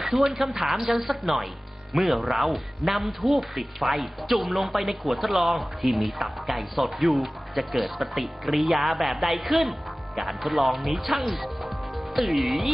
มาทวนคำถามกันสักหน่อย เมื่อเรานำทูบติดไฟ จุ่มลงไปในขวดทดลอง ที่มีตับไก่สดอยู่ จะเกิดปฏิกิริยาแบบใดขึ้น การทดลองนี้ช่างเอ๋ย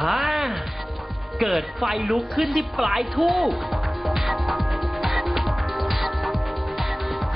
ฮ่าเกิดไฟลุกขึ้นที่ปลายทูบ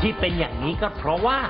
ที่เป็นอย่างนี้ก็เพราะว่า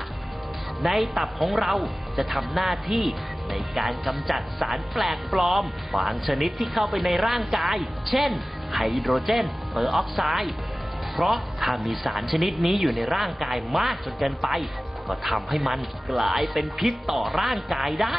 ในตับของเราจะทำหน้าที่ ในการกำจัดสารแปลกปลอม บางชนิดที่เข้าไปในร่างกาย เช่น ไฮโดรเจนเปอร์ออกไซด์เพราะถ้ามีสารชนิดนี้อยู่ในร่างกายมากจนเกินไป ก็ทำให้มันกลายเป็นพิษต่อร่างกายได้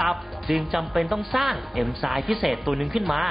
ตับจึงจำเป็นต้องสร้างเอนไซม์พิเศษตัวหนึ่งขึ้นมา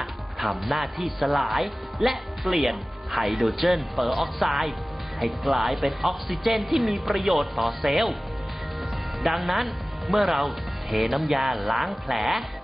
ทำหน้าที่สลายและเปลี่ยนไฮโดรเจนเปอร์ออกไซด์ให้กลายเป็นออกซิเจนที่มีประโยชน์ต่อเซลล์ ดังนั้น เมื่อเราเทน้ำยาล้างแผล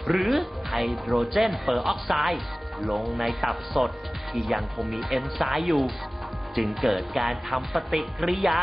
หรือไฮโดรเจนเปอร์ออกไซด์ลงในตับสดที่ยังคงมีเอนไซม์อยู่ จึงเกิดการทำปฏิกิริยา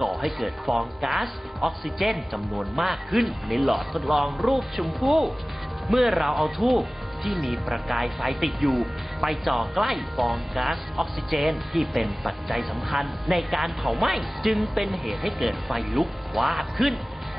ก่อให้เกิดฟองก๊าซออกซิเจนจำนวนมากขึ้นในหลอดทดลองรูปชมพู่ เมื่อเราเอาทูบที่มีประกายไฟติดอยู่ ไปจ่อใกล้ฟองก๊าซออกซิเจนที่เป็นปัจจัยสำคัญในการเผาไหม้จึงเป็นเหตุให้เกิดไฟลุกวาบขึ้น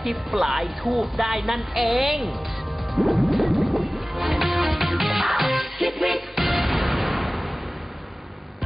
ที่ปลายทูบได้นั่นเอง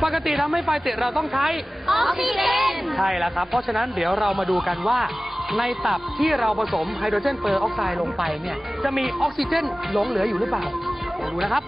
ปกติทำให้ไฟติดเราต้องใช้ออกซิเจนใช่แล้วครับ เพราะฉะนั้นเดี๋ยวเรามาดูกันว่า ในตับที่เราผสมไฮโดรเจนเปอร์ออกไซด์ลงไปเนี่ย จะมีออกซิเจนหลงเหลืออยู่หรือเปล่าลองดูนะครับ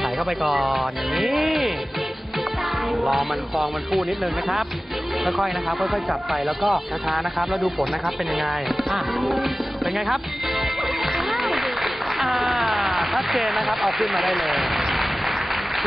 ใส่เข้าไปก่อนอย่างนี้ รอมันฟองมันฟูนิดนึงนะครับ ค่อยๆนะครับ ค่อยๆจับไปแล้วก็ช้าๆนะครับ แล้วดูผลนะครับเป็นยังไงอะเป็นไงครับอ่าชัดเจนนะครับเอาขึ้นมาได้เลย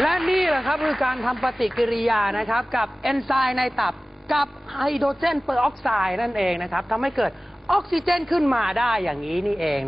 และนี่แหละครับคือการทำปฏิกิริยานะครับ กับเอนไซม์ในตับกับไฮโดรเจนเปอร์ออกไซด์นั่นเองนะครับทำให้เกิดออกซิเจนขึ้นมาได้อย่างนี้นี่เองนะ